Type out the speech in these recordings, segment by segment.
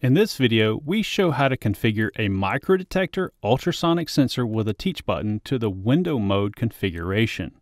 In this video, we show how to configure a microdetector ultrasonic sensor with a teach button to the window mode configuration.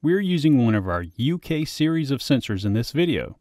We're using one of our UK series of sensors in this video.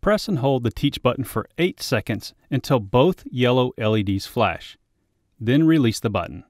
Press and hold the teach button for 8 seconds until both yellow LEDs flash. Then release the button.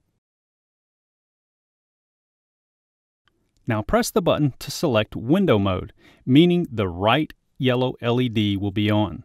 Now press the button to select window mode, meaning the right yellow LED will be on.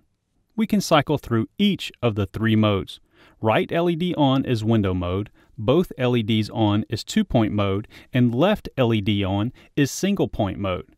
We can cycle through each of the three modes. Right LED on is window mode, both LEDs on is two point mode, and left LED on is single point mode.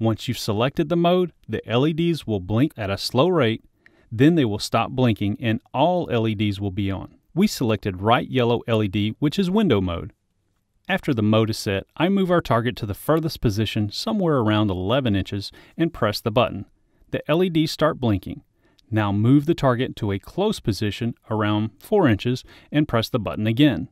Once you've selected the mode, the LEDs will blink at a slow rate, then they will stop blinking and all LEDs will be on. We selected right yellow LED, which is window mode. After the mode is set, I move our target to the furthest position somewhere around 11 inches and press the button. The LEDs start blinking. Now move the target to a close position around 4 inches and press the button again.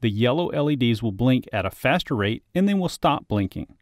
The yellow LEDs will blink at a faster rate and then will stop blinking.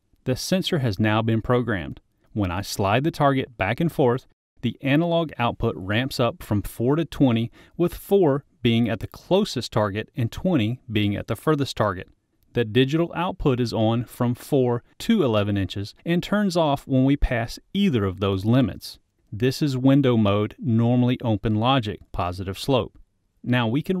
The sensor has now been programmed. When I slide the target back and forth, the analog output ramps up from 4 to 20, with 4 being at the closest target and 20 being at the furthest target. The digital output is on from 4 to 11 inches and turns off when we pass either of those limits. This is window mode, normally open logic, positive slope. Now we can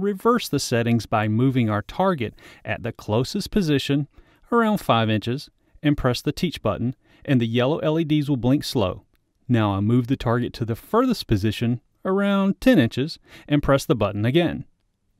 reverse the settings by moving our target at the closest position, around 5 inches, and press the teach button, and the yellow LEDs will blink slow. Now I move the target to the furthest position, around 10 inches, and press the button again.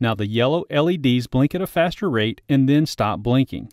Now the yellow LEDs blink at a faster rate and then stop blinking.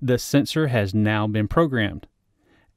The sensor has now been programmed.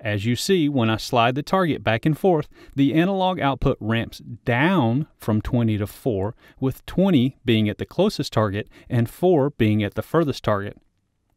As you see, when I slide the target back and forth, the analog output ramps down from 20 to 4, with 20 being at the closest target and 4 being at the furthest target.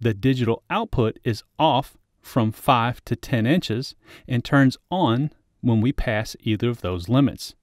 The digital output is off from 5 to 10 inches and turns on when we pass either of those limits.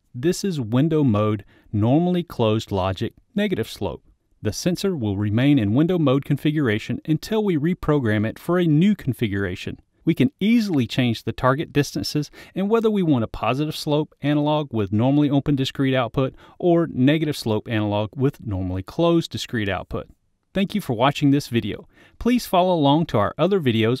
This is window mode, normally closed logic, negative slope. The sensor will remain in window mode configuration until we reprogram it for a new configuration. We can easily change the target distances and whether we want a positive slope analog with normally open discrete output or negative slope analog with normally closed discrete output. Thank you for watching this video. Please follow along to our other videos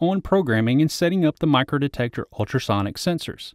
on programming and setting up the microdetector ultrasonic sensors.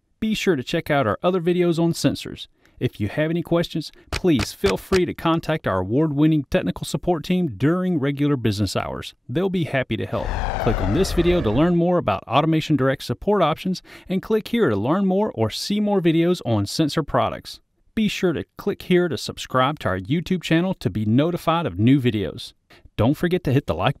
Be sure to check out our other videos on sensors. If you have any questions, please feel free to contact our award-winning technical support team during regular business hours. They'll be happy to help. Click on this video to learn more about Automation Direct support options and click here to learn more or see more videos on sensor products. Be sure to click here to subscribe to our YouTube channel to be notified of new videos. Don't forget to hit the like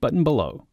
button below.